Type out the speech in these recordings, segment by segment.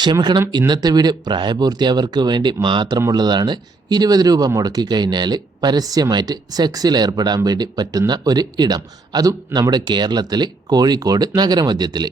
ക്ഷമിക്കണം ഇന്നത്തെ വീഡിയോ പ്രായപൂർത്തിയായവർക്ക് വേണ്ടി മാത്രമുള്ളതാണ്. ഇരുപത് രൂപ മുടക്കി കഴിഞ്ഞാൽ പരസ്യമായിട്ട് സെക്സിൽ ഏർപ്പെടാൻ വേണ്ടി പറ്റുന്ന ഒരു ഇടം. അതും നമ്മുടെ കേരളത്തിൽ കോഴിക്കോട് നഗരമധ്യത്തിൽ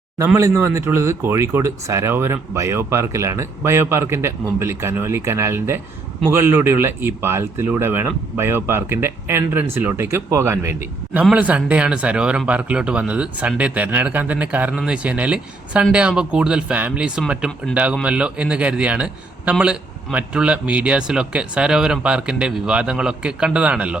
നമ്മൾ ഇന്ന് വന്നിട്ടുള്ളത് കോഴിക്കോട് സരോവരം ബയോ പാർക്കിലാണ് ബയോ പാർക്കിന്റെ മുമ്പിൽ കനോലി കനാലിന്റെ മുകളിലൂടെയുള്ള ഈ പാലത്തിലൂടെ വേണം ബയോ പാർക്കിന്റെ എൻട്രൻസിലോട്ടേക്ക് പോകാൻ വേണ്ടി. നമ്മൾ സൺഡേ ആണ് സരോവരം പാർക്കിലോട്ട് വന്നത്. സൺഡേ തിരഞ്ഞെടുക്കാൻ തന്നെ കാരണം എന്ന് വെച്ച് കഴിഞ്ഞാൽ സൺഡേ ആകുമ്പോൾ കൂടുതൽ ഫാമിലീസും മറ്റും ഉണ്ടാകുമല്ലോ എന്ന് കരുതിയാണ് നമ്മൾ മറ്റുള്ള മീഡിയാസിലൊക്കെ സരോവരം പാർക്കിന്റെ വിവാദങ്ങളൊക്കെ കണ്ടതാണല്ലോ.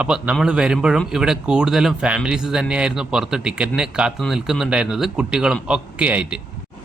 അപ്പോൾ നമ്മൾ വരുമ്പോഴും ഇവിടെ കൂടുതലും ഫാമിലീസ് തന്നെയായിരുന്നു പുറത്ത് ടിക്കറ്റിന് കാത്തു നിൽക്കുന്നുണ്ടായിരുന്നത് കുട്ടികളും ഒക്കെ ആയിട്ട്.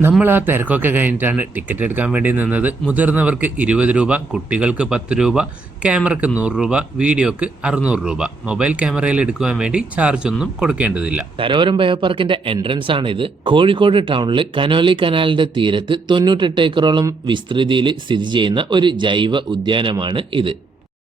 നമ്മൾ ആ തിരക്കൊക്കെ കഴിഞ്ഞിട്ടാണ് ടിക്കറ്റ് എടുക്കാൻ വേണ്ടി നിന്നത്. മുതിർന്നവർക്ക് ഇരുപത് രൂപ കുട്ടികൾക്ക് പത്ത് രൂപ ക്യാമറയ്ക്ക് നൂറ് രൂപ വീഡിയോക്ക് അറുന്നൂറ് രൂപ. മൊബൈൽ ക്യാമറയിൽ എടുക്കുവാൻ വേണ്ടി ചാർജ് ഒന്നും കൊടുക്കേണ്ടതില്ല. തരോരം ബയോപാർക്കിന്റെ എൻട്രൻസ് ആണ് ഇത് കോഴിക്കോട് ടൗണിൽ കനോലി കനാലിന്റെ തീരത്ത് തൊണ്ണൂറ്റെട്ട് ഏക്കറോളം വിസ്തൃതിയിൽ സ്ഥിതി ചെയ്യുന്ന ഒരു ജൈവ ഉദ്യാനമാണ് ഇത്.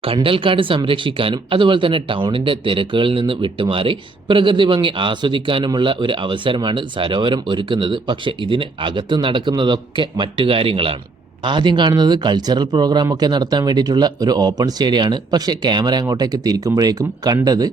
കണ്ടൽക്കാട് സംരക്ഷിക്കാനും അതുപോലെ തന്നെ ടൗണിന്റെ തിരക്കുകളിൽ നിന്ന് വിട്ടുമാറി പ്രകൃതി ഭംഗി ആസ്വദിക്കാനുമുള്ള ഒരു അവസരമാണ് സരോവരം ഒരുക്കുന്നത്. പക്ഷെ ഇതിന് അകത്ത് നടക്കുന്നതൊക്കെ മറ്റു കാര്യങ്ങളാണ്. ആദ്യം കാണുന്നത് കൾച്ചറൽ പ്രോഗ്രാം ഒക്കെ നടത്താൻ വേണ്ടിയിട്ടുള്ള ഒരു ഓപ്പൺ സ്റ്റേഡിയമാണ് പക്ഷെ ക്യാമറ അങ്ങോട്ടേക്ക് തിരിക്കുമ്പോഴേക്കും കണ്ടത്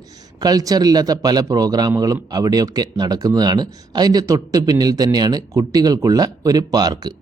കൾച്ചർ ഇല്ലാത്ത പല പ്രോഗ്രാമുകളും അവിടെയൊക്കെ നടക്കുന്നതാണ്. അതിന്റെ തൊട്ട് പിന്നിൽ തന്നെയാണ് കുട്ടികൾക്കുള്ള ഒരു പാർക്ക്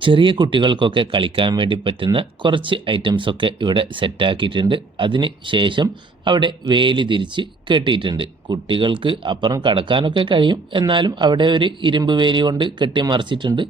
ചെറിയ കുട്ടികൾക്കൊക്കെ കളിക്കാൻ വേണ്ടി പറ്റുന്ന കുറച്ച് ഐറ്റംസൊക്കെ ഇവിടെ സെറ്റാക്കിയിട്ടുണ്ട് അതിന് ശേഷം അവിടെ വേലി തിരിച്ച് കെട്ടിയിട്ടുണ്ട്. കുട്ടികൾക്ക് അപ്പുറം കടക്കാനൊക്കെ കഴിയും. എന്നാലും അവിടെ ഒരു ഇരുമ്പ് വേലി കൊണ്ട് കെട്ടി മറിച്ചിട്ടുണ്ട്.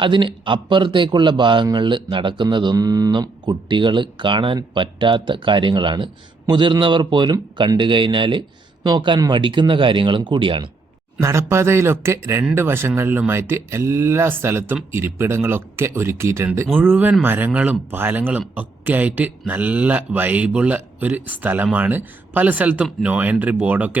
അതിന് അപ്പുറത്തേക്കുള്ള ഭാഗങ്ങളിൽ നടക്കുന്നതൊന്നും കുട്ടികൾ കാണാൻ പറ്റാത്ത കാര്യങ്ങളാണ്. മുതിർന്നവർ പോലും കണ്ടു കഴിഞ്ഞാൽ നോക്കാൻ മടിക്കുന്ന കാര്യങ്ങളും കൂടിയാണ്. നടപ്പാതയിലൊക്കെ രണ്ട് വശങ്ങളിലുമായിട്ട് എല്ലാ സ്ഥലത്തും ഇരിപ്പിടങ്ങളൊക്കെ ഒരുക്കിയിട്ടുണ്ട്. മുഴുവൻ മരങ്ങളും പാലങ്ങളും ഒക്കെ ആയിട്ട് നല്ല വൈബുള്ള ഒരു സ്ഥലമാണ്. പല സ്ഥലത്തും നോ എൻട്രി ബോർഡൊക്കെ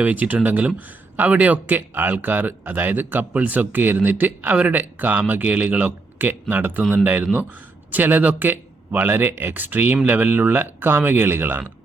വെച്ചിട്ടുണ്ടെങ്കിലും അവിടെയൊക്കെ ആൾക്കാർ അതായത് കപ്പിൾസൊക്കെ ഇരുന്നിട്ട് അവരുടെ കാമകേളികളൊക്കെ നടത്തുന്നുണ്ടായിരുന്നു. ചിലതൊക്കെ വളരെ എക്സ്ട്രീം ലെവലിലുള്ള കാമകേളികളാണ്.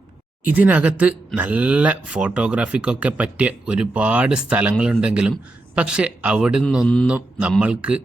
ഇതിനകത്ത് നല്ല ഫോട്ടോഗ്രാഫിക്കൊക്കെ പറ്റിയ ഒരുപാട് സ്ഥലങ്ങളുണ്ടെങ്കിലും പക്ഷെ അവിടെ നിന്നൊന്നും നമ്മൾക്ക്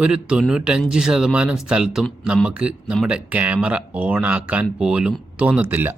ഒരു തൊണ്ണൂറ്റഞ്ച് ശതമാനം സ്ഥലത്തും നമുക്ക് നമ്മുടെ ക്യാമറ ഓൺ ആക്കാൻ പോലും തോന്നത്തില്ല.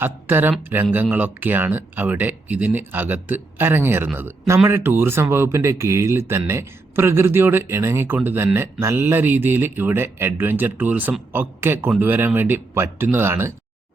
അത്തരം രംഗങ്ങളൊക്കെയാണ് അവിടെ ഇതിന് അകത്ത് അരങ്ങേറുന്നത്. നമ്മുടെ ടൂറിസം വകുപ്പിന്റെ കീഴിൽ തന്നെ പ്രകൃതിയോട് ഇണങ്ങിക്കൊണ്ട് തന്നെ നല്ല രീതിയിൽ ഇവിടെ അഡ്വഞ്ചർ ടൂറിസം ഒക്കെ കൊണ്ടുവരാൻ വേണ്ടി പറ്റുന്നതാണ്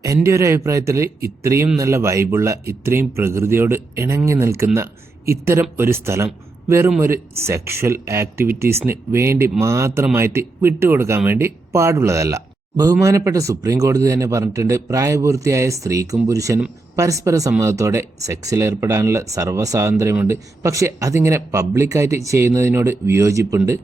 എന്റെ ഒരു അഭിപ്രായത്തിൽ ഇത്രയും നല്ല വൈബുള്ള ഇത്രയും പ്രകൃതിയോട് ഇണങ്ങി നിൽക്കുന്ന ഇത്തരം ഒരു സ്ഥലം വെറും ഒരു സെക്ഷൽ ആക്ടിവിറ്റീസിന് വേണ്ടി മാത്രമായിട്ട് വിട്ടുകൊടുക്കാൻ വേണ്ടി പാടുള്ളതല്ല. ബഹുമാനപ്പെട്ട സുപ്രീം കോടതി തന്നെ പറഞ്ഞിട്ടുണ്ട് പ്രായപൂർത്തിയായ സ്ത്രീക്കും പുരുഷനും പരസ്പര സമ്മതത്തോടെ സെക്സിൽ ഏർപ്പെടാനുള്ള സർവസ്വാതന്ത്ര്യമുണ്ട്. പക്ഷെ അതിങ്ങനെ പബ്ലിക്കായിട്ട് ചെയ്യുന്നതിനോട് വിയോജിപ്പുണ്ട്.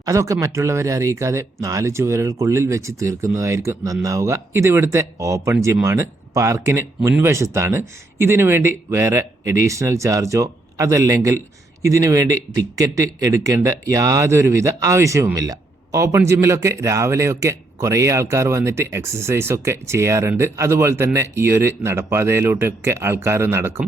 അതൊക്കെ മറ്റുള്ളവരെ അറിയിക്കാതെ നാല് ചുവരുകൾക്കുള്ളിൽ വെച്ച് തീർക്കുന്നതായിരിക്കും നന്നാവുക. ഇത് ഇവിടുത്തെ ഓപ്പൺ ജിമ്മാണ്. പാർക്കിന് മുൻവശത്താണ്. ഇതിനു വേണ്ടി വേറെ എഡീഷണൽ ചാർജോ അതല്ലെങ്കിൽ ഇതിനു വേണ്ടി ടിക്കറ്റ് എടുക്കേണ്ട യാതൊരുവിധ ആവശ്യവുമില്ല. ഓപ്പൺ ജിമ്മിലൊക്കെ രാവിലെയൊക്കെ കുറേ ആൾക്കാർ വന്നിട്ട് എക്സസൈസ് ഒക്കെ ചെയ്യാറുണ്ട്. അതുപോലെ തന്നെ ഈ ഒരു നടപ്പാതയിലൂടെയൊക്കെ ആൾക്കാർ നടക്കും.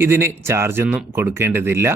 ഇതിന് ചാർജൊന്നും കൊടുക്കേണ്ടതില്ല.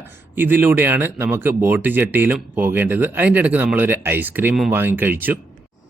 ഇതിലൂടെയാണ് നമുക്ക് ബോട്ട് ചട്ടിയിലും പോകേണ്ടത്. അതിന്റെ ഇടയ്ക്ക് നമ്മളൊരു ഐസ്ക്രീമും വാങ്ങിക്കഴിച്ചു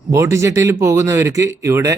ബോട്ട് ചട്ടിയിൽ പോകുന്നവർക്ക് ഇവിടെ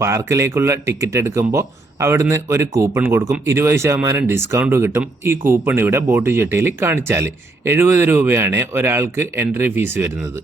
പാർക്കിലേക്കുള്ള ടിക്കറ്റ് എടുക്കുമ്പോൾ അവിടുന്ന് ഒരു കൂപ്പൺ കൊടുക്കും. ഇരുപത് ശതമാനം ഡിസ്കൗണ്ട് കിട്ടും ഈ കൂപ്പൺ ഇവിടെ ബോട്ട് ചട്ടിയിൽ കാണിച്ചാൽ എഴുപത് രൂപയാണ് ഒരാൾക്ക് എൻട്രി ഫീസ് വരുന്നത്.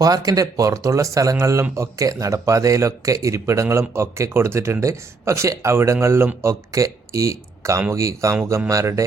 പാർക്കിന്റെ പുറത്തുള്ള സ്ഥലങ്ങളിലും ഒക്കെ നടപ്പാതയിലൊക്കെ ഇരിപ്പിടങ്ങളും ഒക്കെ കൊടുത്തിട്ടുണ്ട്. പക്ഷെ അവിടങ്ങളിലും ഒക്കെ ഈ കാമുകി കാമുകന്മാരുടെ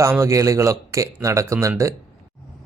കാമുകേളികളൊക്കെ നടക്കുന്നുണ്ട്.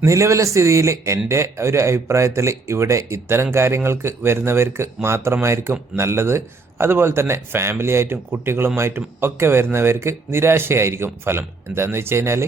നിലവിലെ സ്ഥിതിയിൽ എന്റെ ഒരു അഭിപ്രായത്തിൽ ഇവിടെ ഇത്തരം കാര്യങ്ങൾക്ക് വരുന്നവർക്ക് മാത്രമായിരിക്കും നല്ലത്. അതുപോലെ തന്നെ ഫാമിലിയായിട്ടും കുട്ടികളുമായിട്ടും ഒക്കെ വരുന്നവർക്ക് നിരാശയായിരിക്കും ഫലം. എന്താണെന്ന് വെച്ച് കഴിഞ്ഞാൽ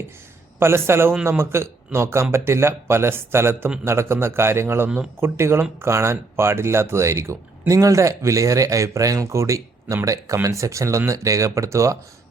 പല സ്ഥലവും നമുക്ക് നോക്കാൻ പറ്റില്ല. പല സ്ഥലത്തും നടക്കുന്ന കാര്യങ്ങളൊന്നും കുട്ടികളും കാണാൻ പാടില്ലാത്തതായിരിക്കും. നിങ്ങളുടെ വിലയേറെ അഭിപ്രായങ്ങൾ കൂടി നമ്മുടെ കമന്റ് സെക്ഷനിലൊന്ന് രേഖപ്പെടുത്തുക.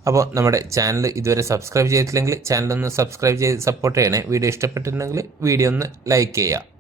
അപ്പോൾ നമ്മുടെ ചാനൽ ഇതുവരെ സബ്സ്ക്രൈബ് ചെയ്തിട്ടില്ലെങ്കിൽ ചാനലൊന്ന് സബ്സ്ക്രൈബ് ചെയ്ത് സപ്പോർട്ട് ചെയ്യണേ. വീഡിയോ ഇഷ്ടപ്പെട്ടിട്ടുണ്ടെങ്കിൽ വീഡിയോ ഒന്ന് ലൈക്ക് ചെയ്യുക.